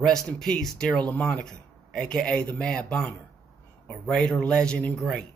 Rest in peace, Daryle Lamonica, aka the Mad Bomber, a Raider legend and great.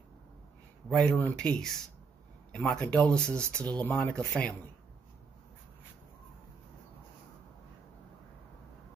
Raider in peace. And my condolences to the Lamonica family.